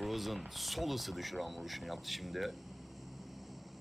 Frozen Solus'u düşüren vuruşunu yaptı şimdi.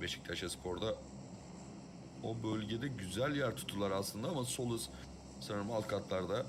Beşiktaş Spor'da o bölgede güzel yer tuttular aslında ama Solus sanırım alt katlarda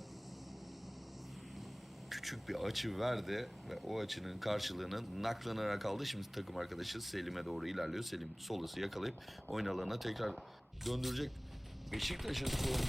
küçük bir açı verdi ve o açının karşılığını naklanarak aldı. Şimdi takım arkadaşı Selim'e doğru ilerliyor. Selim Solus'u yakalayıp oyun alanına tekrar döndürecek. Beşiktaş'ın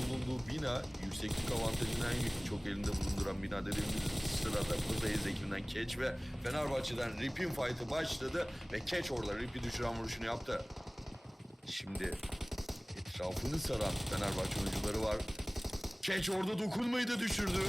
bulunduğu bina yükseklik avantajını en çok elinde bulunduran bina dediğimiz sırada Kuzey ekibinden Keç ve Fenerbahçe'den Rip'in fight'ı başladı ve Keç orada Rip'i düşüren vuruşunu yaptı. Şimdi etrafını saran Fenerbahçe oyuncuları var. Keç orada dokunmayı da düşürdü.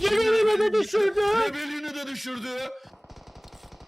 Yeminimi de düşürdü. Rebelliğini de düşürdü.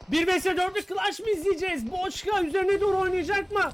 1 vs 4'lük Clash mı izleyeceğiz? Boçka üzerine doğru oynayacak mı?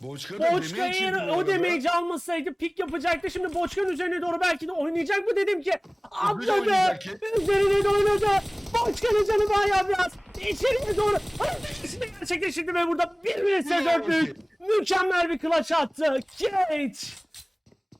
Boçka da Boçka eğer bu o arada. damage'i almasaydı pik yapacaktı. Şimdi Boçka'nın üzerine doğru belki de oynayacak mı dedim ki. Atladı. oynayacak ki. Üzerine de oynadı. Boçka'nın canı bayağı biraz. İçeriye doğru. Hareketini gerçekleştirdi ve burada 1 vs 4'lük mükemmel bir clutch attı. Geç.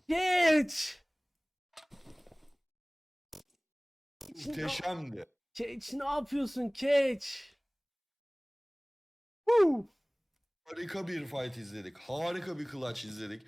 Geç. Muhteşemdi. Keç ne yapıyorsun Keç? Huu. Harika bir fight izledik. Harika bir clutch izledik.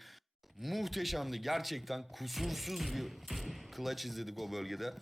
Muhteşemdi. Gerçekten kusursuz bir clutch izledik o bölgede.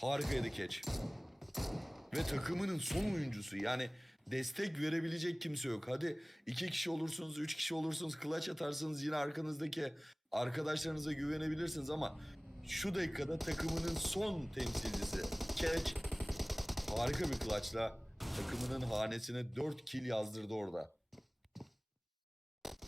Harikaydı Keç. Ve takımının son oyuncusu. Yani destek verebilecek kimse yok. Hadi iki kişi olursunuz, üç kişi olursunuz, clutch atarsınız yine arkanızdaki arkadaşlarınıza güvenebilirsiniz ama şu dakikada takımının son temsilcisi Keç harika bir clutchla takımının hanesine 4 kill yazdırdı orada.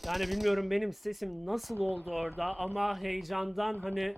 Yani bilmiyorum benim sesim nasıl oldu orada ama heyecandan hani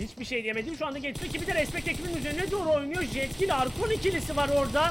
hiçbir şey diyemedim. Şu anda Getsu ekibi de Respect ekibinin üzerine doğru oynuyor. Jetkil Arkon ikilisi var orada.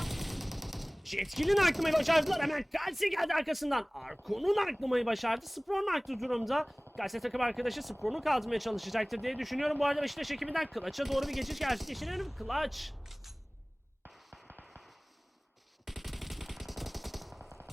Jetkil'in aklamayı başardılar. Hemen Kalsi geldi arkasından. Arkon'un aklamayı başardı. Spron aktı durumda. Kalsi takım arkadaşı Spron'u kaldırmaya çalışacaktır diye düşünüyorum. Bu arada Beşiktaş ekibinden Clutch'a doğru bir geçiş gerçekleştirelim. Clutch.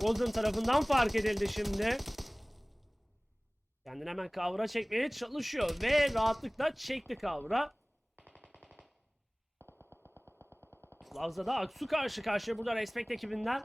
Golden tarafından fark edildi şimdi. Kendini hemen kavra çekmeye çalışıyor ve rahatlıkla çekti kavra. Lavza'da Aksu karşı karşıya burada Respect ekibinden.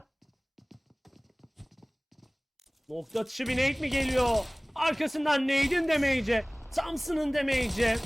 Nokta atışı bir nade mi geliyor? Arkasından Nade'in damage'i. Thompson'ın damage'i.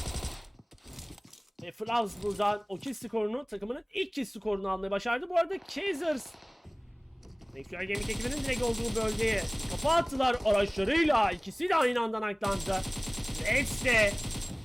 Ve Flavs buradan o kill skorunu takımının ilk kill skorunu almayı başardı. Bu arada Kazers Nexual Gaming ekibinin direkt olduğu bölgeye kafa attılar araçlarıyla. İkisi de aynı anda naklandı. Rex de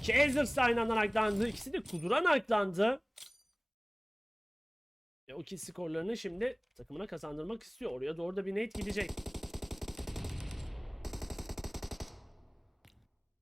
Kazers da aynı anda naklandı. İkisi de kuduran naklandı. Ve o kill skorlarını şimdi takımına kazandırmak istiyor. Oraya doğru da bir nade gidecek.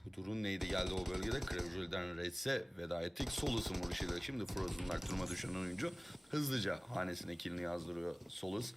Kudur'un neydi geldi o bölgede? Krevjöl'den Reds'e veda ettik. Solus'un vuruşuyla şimdi Frozen'ın akturuma düşen oyuncu hızlıca hanesine kilini yazdırıyor Solus.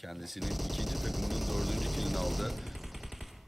Kendisinin ikinci takımının dördüncü kilini aldı.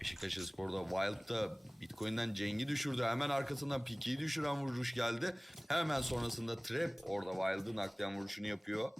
Beşiktaş Spor'da Wild'da Bitcoin'den Ceng'i düşürdü. Hemen arkasından Piki'yi düşüren vuruş geldi. Hemen sonrasında Trap orada Wild'ın naklayan vuruşunu yapıyor.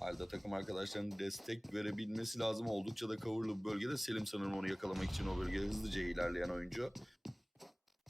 Halde takım arkadaşlarının destek verebilmesi lazım. Oldukça da coverlı bir bölgede. Selim sanırım onu yakalamak için o bölgeye hızlıca ilerleyen oyuncu.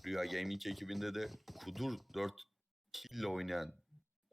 Rüya Gaming ekibinde de Kudur 4 kill oynayan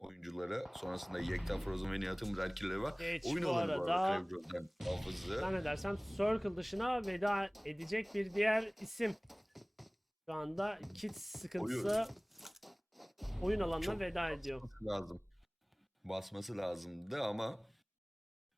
oyuncuları. Sonrasında Yekta Frozen ve Nihat'ın var. Geç Oyun bu arada. Krevjöl'den hafızı. Zannedersem Circle dışına veda edecek bir diğer isim. Şu anda kit sıkıntısı oyun alanına Çok veda ediyor. basması lazım. Basması lazımdı ama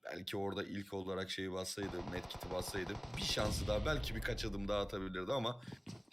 belki orada ilk olarak şeyi bassaydı, medkit'i bassaydı bir şansı daha belki birkaç adım daha atabilirdi ama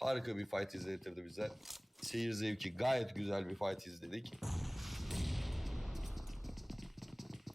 harika bir fight izletirdi bize. Seyir zevki gayet güzel bir fight izledik.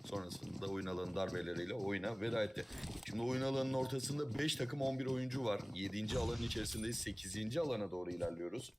Sonrasında oyun alanı darbeleriyle oyuna veda etti. Şimdi oyun alanının ortasında 5 takım 11 oyuncu var. 7. alanın içerisindeyiz. 8. alana doğru ilerliyoruz.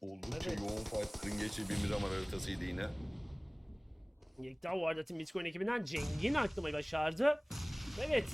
Oldukça Evet. yoğun fightların geçtiği bir Miramar haritasıydı yine. Yekta bu arada Team Bitcoin ekibinden Ceng'in aklamayı başardı. Evet.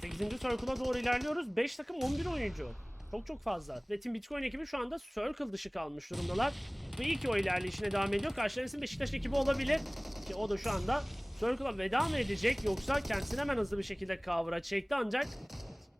8. Circle'a doğru ilerliyoruz. 5 takım 11 oyuncu. Çok çok fazla. Ve Team Bitcoin ekibi şu anda Circle dışı kalmış durumdalar. Ve iyi ki o ilerleyişine devam ediyor. Karşılarında Beşiktaş ekibi olabilir. Ki o da şu anda Circle'a veda mı edecek yoksa kendisini hemen hızlı bir şekilde cover'a çekti ancak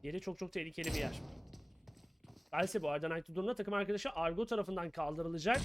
yeri çok çok tehlikeli bir yer. Kalse bu arada Knight'lı durumda takım arkadaşı Argo tarafından kaldırılacak.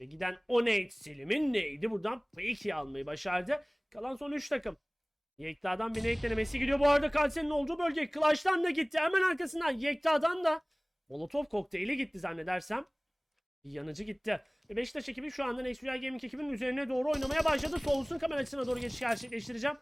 Ve giden Onate Selim'in neydi? Buradan P2 almayı başardı. Kalan son 3 takım. Yekta'dan bir nade denemesi gidiyor. Bu arada Kalse'nin olduğu bölge Clash'tan da gitti. Hemen arkasından Yekta'dan da Molotov kokteyli gitti zannedersem. Yanıcı gitti. Ve Beşiktaş ekibi şu anda Next Real Gaming ekibinin üzerine doğru oynamaya başladı. Solus'un kamerasına doğru geçiş gerçekleştireceğim.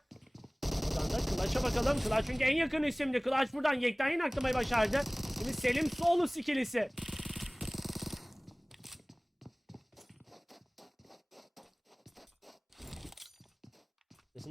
Buradan da Clutch'a bakalım. Clutch çünkü en yakın isimdi. Clutch buradan Yekta'yı naklamayı başardı. Şimdi Selim Solus ikilisi.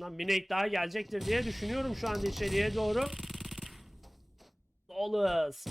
Arkasından bir nade daha gelecektir diye düşünüyorum şu anda içeriye doğru. Solus.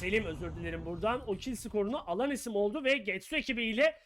Selim özür dilerim buradan. O kill skorunu alan isim oldu ve Getsu ekibiyle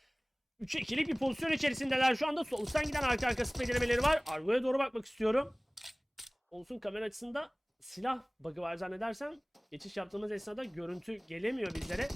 3'e 2'lik bir pozisyon içerisindeler. Şu anda Solus'tan giden arka arka spray denemeleri var. Argo'ya doğru bakmak istiyorum. Solus'un kamera açısında silah bug'ı var zannedersem. Geçiş yaptığımız esnada görüntü gelemiyor bizlere.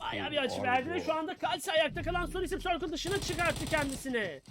Bayağı bir açı verdi ve şu anda Kalsi ayakta kalan son isim Circle dışına çıkarttı kendisini.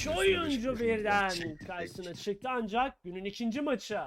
İki oyuncu birden karşısına çıktı ancak günün ikinci maçı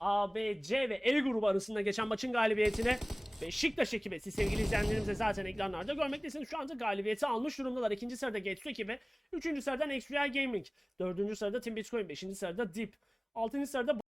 A, B, C ve E grubu arasında geçen maçın galibiyetine Beşiktaş ekibi siz sevgili izleyenlerimiz de zaten ekranlarda görmektesiniz. Şu anda galibiyeti almış durumdalar. İkinci sırada Getsu ekibi. Üçüncü sırada Real Gaming. Dördüncü sırada Team Bitcoin. Beşinci sırada Deep. Altıncı sırada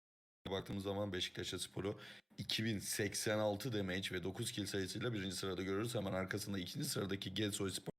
Baktığımız zaman Beşiktaş Sporu 2086 damage ve 9 kill sayısıyla birinci sırada görürüz. Hemen arkasında ikinci sıradaki Getsoy Spor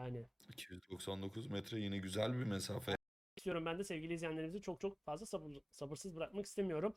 yani 299 metre yine güzel bir mesafe. istiyorum ben de sevgili izleyenlerimizi çok çok fazla sabır, sabırsız bırakmak istemiyorum.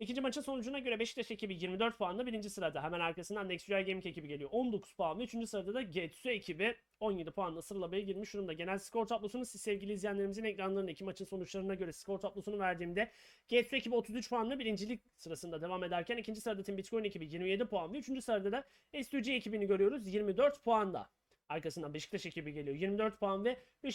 İkinci maçın sonucuna göre Beşiktaş ekibi 24 puanla birinci sırada. Hemen arkasından Next Real Gaming ekibi geliyor 19 puan ve üçüncü sırada da Getsu ekibi 17 puanla sıralamaya girmiş durumda. Genel skor tablosunu siz sevgili izleyenlerimizin ekranlarında iki maçın sonuçlarına göre skor tablosunu verdiğimde Getsu ekibi 33 puanla birincilik sırasında devam ederken ikinci sırada Team Bitcoin ekibi 27 puan ve üçüncü sırada da S2G ekibini görüyoruz 24 puanda. Arkasından Beşiktaş ekibi geliyor 24 puan ve 5.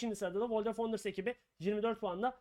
sırada da Wonders ekibi 24 puanla